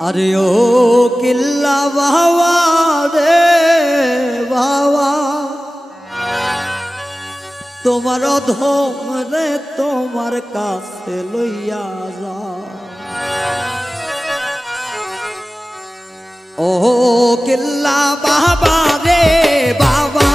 আরে ও কিল্লা বাবা রে বাবা তোমার অধম রে তোমার কাছে লইয়া যা ও কিল্লা বাবা রে বাবা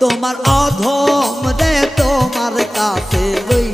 তোমার অধম রে তোমার কাছে লইয়া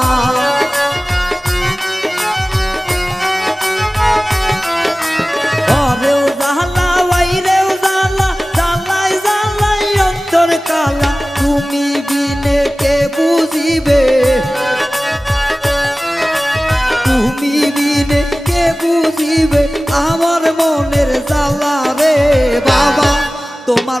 তোমার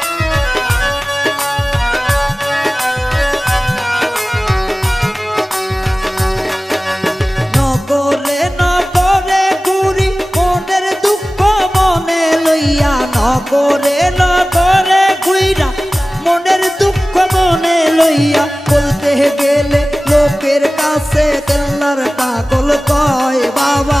লইয়া বলতে গেলে লোকের কাছে তেল্লার পাগল কয় বাবা।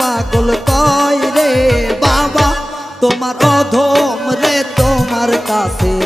পাগল কয় রে বাবা, তোমার অধম রে তোমার কাছে।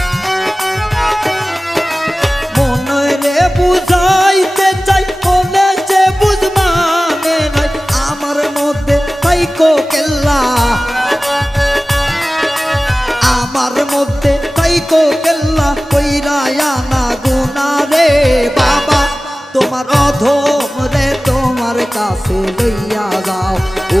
তোমার অধম রে তোমার কাছে লইয়া যাও ও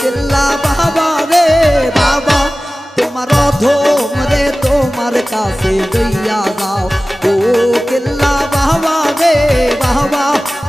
কেল্লা বাবা রে বাবা তোমার অধম রে তোমার কাছে লইয়া যাও ও কেল্লা বাবা রে বাবা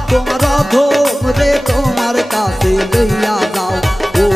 তোমার অধম রে তোমার কাছে লইয়া যাও ও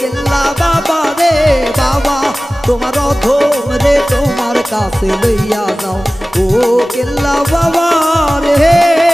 কেল্লা বাবা রে বাবা তোমার অধম রে তোমার কাছে লইয়া যাও ও কেল্লা বাবা রে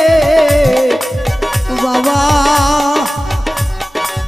বাবা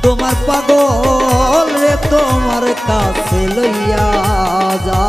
তোমার পাগল রে তোমার কাছে লইয়া যা।